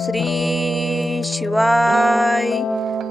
श्री शिवाय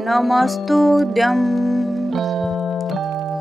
नमस्तुद्यम्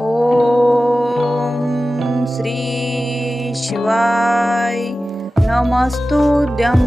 ॐ श्री शिवाय नमस्तुद्यम्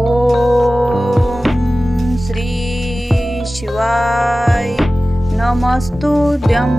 ॐ श्री शिवाय नमस्तुद्यम्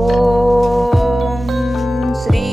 ॐ श्री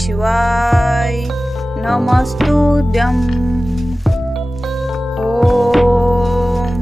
शिवाय नमस्तुद्यम् ॐ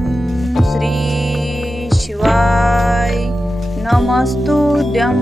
श्री शिवाय नमस्तुद्यम्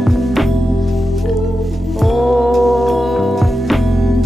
ॐ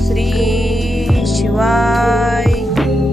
श्री शिवाय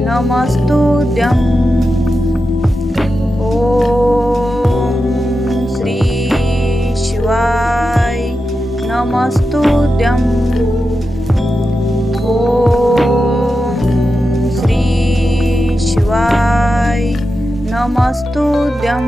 नमस्तुद्यम् ॐ श्री शिवाय नमस्तुद्यम् नमस्तुद्यम्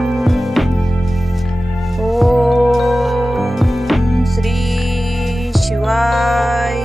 ॐ श्री शिवाय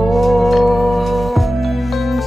ॐ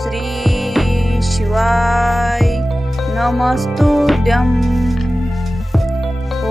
श्री शिवाय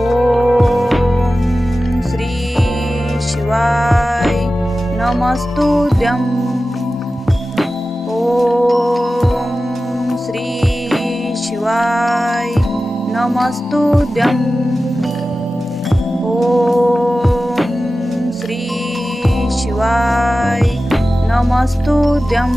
ॐ श्री शिवाय नमस्तुद्यम् नमस्तुद्यम् ॐ श्री शिवाय नमस्तुद्यम्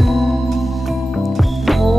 ॐ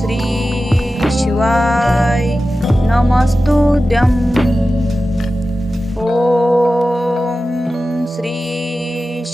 श्री शिवाय नमस्तुद्यम् ॐ श्री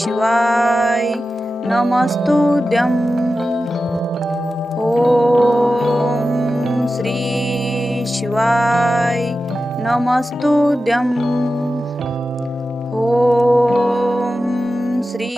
शिवाय नमस्तुद्यम् शिवाय नमस्तुद्यम् ॐ श्री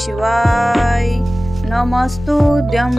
शिवाय नमस्तुद्यम्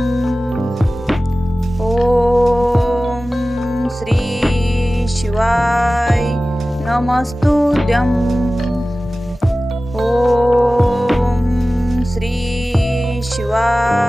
ॐ श्री शिवाय श्री शिवाय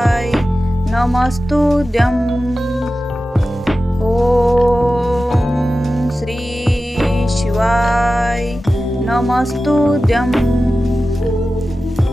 Shivaay Namastudyam.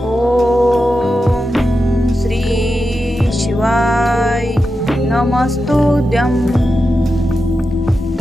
Om Sri Shivaay Namastudyam.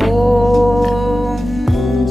Om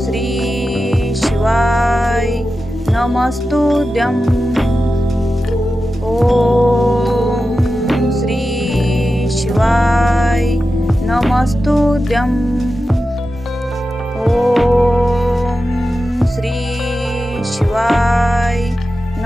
Sri Shivaay Namastudyam. Om Sri Shivaay Namastudyam.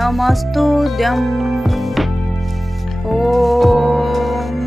नमस्तुद्यम् ॐ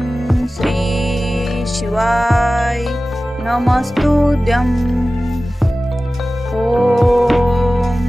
श्री शिवाय नमस्तुद्यम् ॐ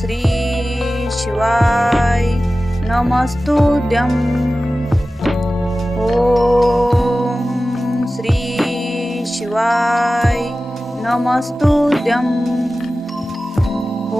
श्री शिवाय श्री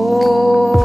ॐ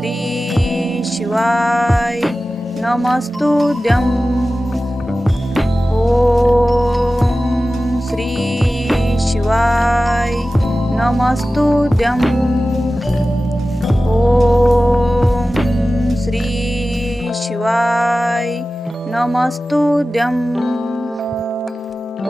श्रीशिवाय शिवाय ॐ श्रीशिवाय शिवाय ॐ श्रीशिवाय नमस्तुद्यम्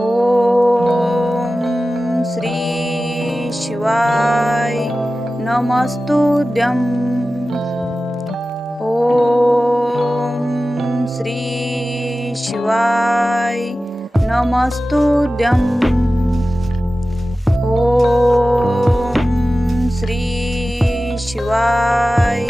ॐ श्रीशिवाय नमस्तुद्यम् नमस्तु शिवाय नमस्तुद्यम्। ॐ श्री शिवाय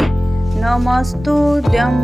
नमस्तुद्यम्।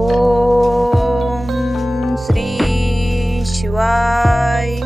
ॐ श्री शिवाय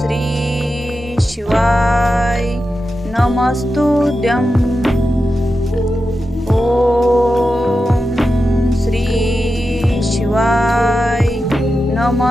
श्री शिवाय नमस्तुद्यम्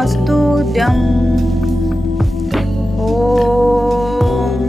Namastudyam Om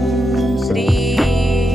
Sri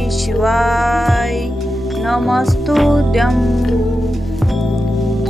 Shivai Namastudyam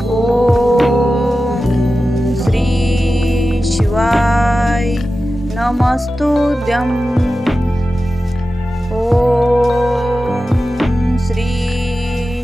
Om Sri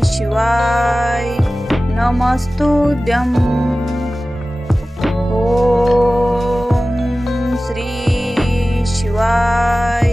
Shivai Namastudyam ॐ श्री शिवाय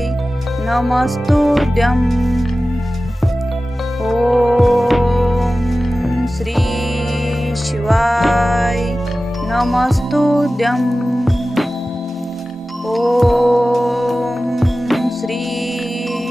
नमस्तुभ्यं। ॐ श्री शिवाय नमस्तुभ्यं। ॐ श्री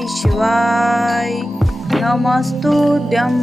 शिवाय नमस्तुभ्यं।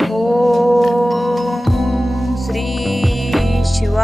ॐ श्री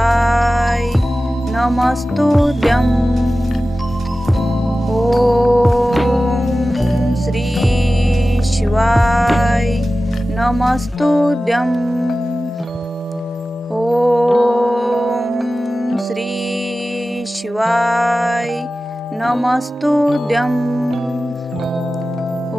शिवाय ॐ श्री शिवाय नमस्तुभ्यं ॐ श्री शिवाय नमस्तुभ्यं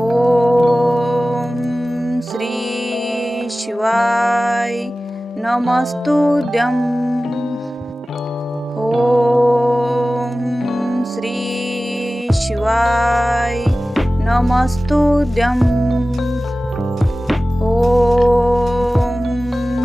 ॐ श्री शिवाय नमस्तुभ्यं ॐ श्री शिवाय नमस्तुभ्यं। ॐ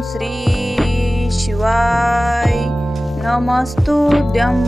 श्री शिवाय नमस्तुभ्यं।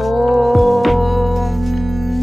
ॐ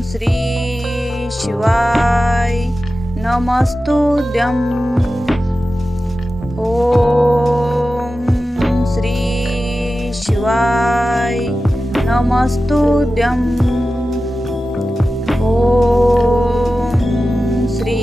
श्री शिवाय नमस्तुभ्यं। ॐ श्री शिवाय नमस्तुभ्यं ॐ श्री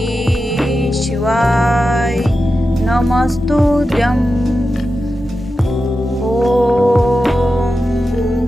शिवाय नमस्तुभ्यं ॐ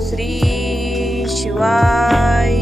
श्री शिवाय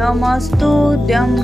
नमस्तुभ्यं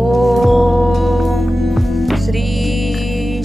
ॐ श्री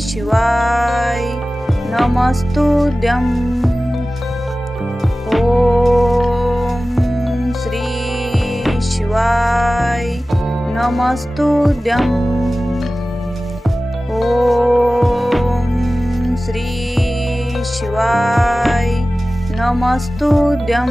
शिवाय नमस्तुभ्यं ॐ श्री शिवाय नमस्तुभ्यं। ॐ श्री शिवाय नमस्तुभ्यं।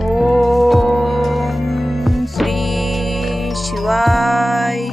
ॐ श्री शिवाय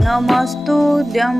नमस्तुभ्यं।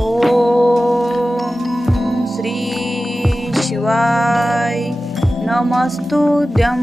ॐ शिवाय नमस्तुभ्यं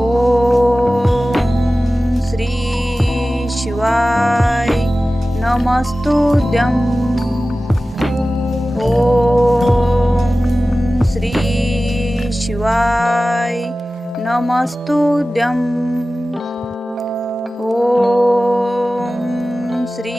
ॐ श्री शिवाय नमस्तुभ्यं ॐ श्री शिवाय नमस्तुभ्यं ॐ श्री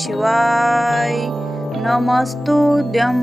शिवाय नमस्तुभ्यं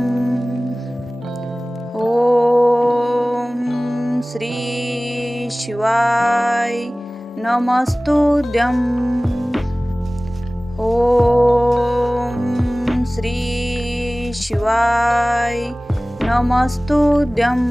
ॐ श्री शिवाय नमस्तुभ्यं ॐ श्री शिवाय नमस्तुभ्यं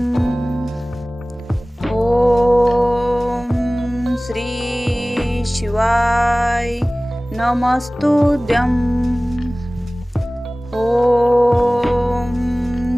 ॐ श्री शिवाय नमस्तुभ्यं ॐ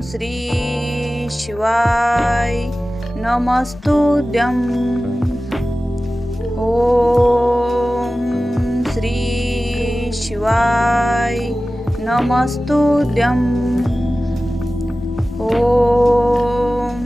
श्री शिवाय नमस्तुभ्यं। ॐ श्री शिवाय नमस्तुभ्यं। ॐ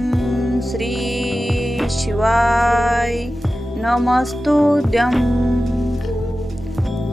श्री शिवाय नमस्तुभ्यं।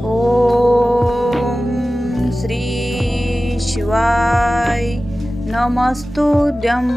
ॐ श्री शिवाय नमस्तुभ्यं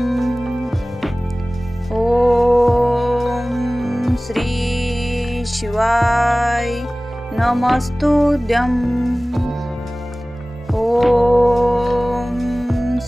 ॐ श्री शिवाय नमस्तुभ्यं ॐ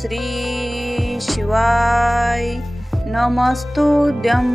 श्री शिवाय नमस्तुभ्यं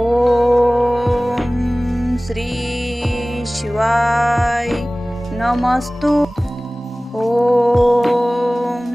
ॐ श्री शिवाय नमस्तु ॐ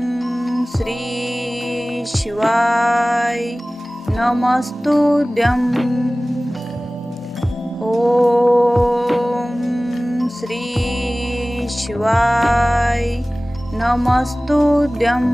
श्री शिवाय नमस्तुद्यम् ॐ श्री शिवाय नमस्तुद्यम्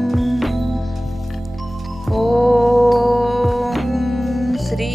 ॐ श्री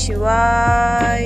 शिवाय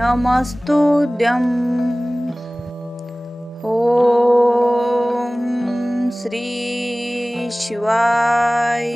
नमस्तुद्यम् ॐ श्री शिवाय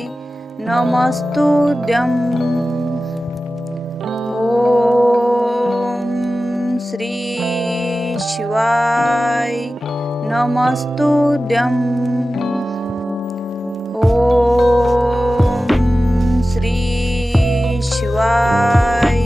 नमस्तुद्यम् ॐ श्री शिवाय नमस्तुद्यम् ॐ श्री शिवाय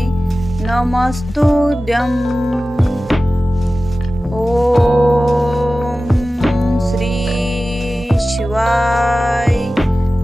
ॐ शिवाय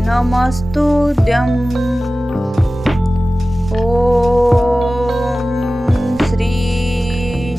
नमस्तुद्यम् ॐ श्री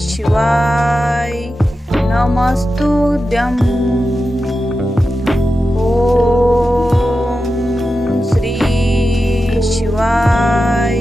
शिवाय नमस्तुद्यम् ॐ श्री शिवाय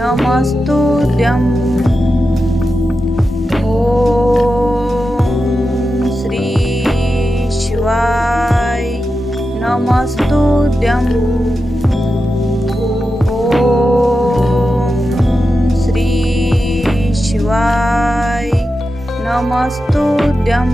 नमस्तुद्यम् नमस्तुद्यम् ॐ श्री शिवाय नमस्तुद्यम्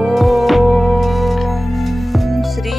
ॐ श्री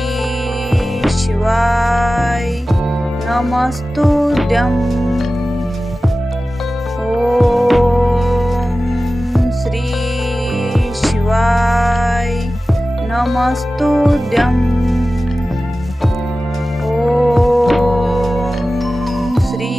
शिवाय नमस्तुद्यम् ॐ श्री शिवाय नमस्तुद्यम् ॐ श्री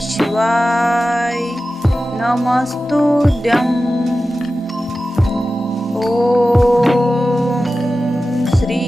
शिवाय नमस्तुद्यम् ॐ श्री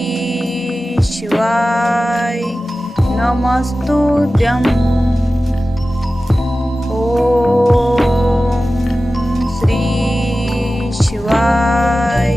शिवाय नमस्तुद्यम् ॐ श्री शिवाय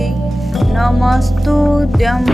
नमस्तुद्यम्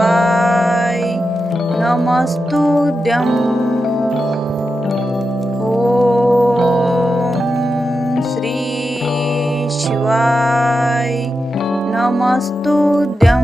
शिवाय नमस्तुद्यम् ॐ श्री शिवाय नमस्तुद्यम्